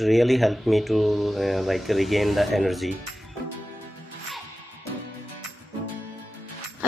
really helped me to uh, like regain the energy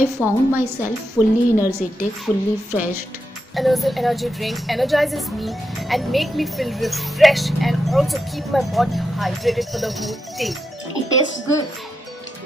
I found myself fully energetic, fully refreshed. Enerzal energy drink energizes me and make me feel refreshed and also keep my body hydrated for the whole day. It tastes good,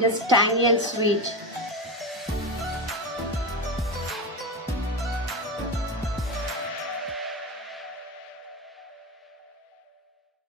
just tangy and sweet.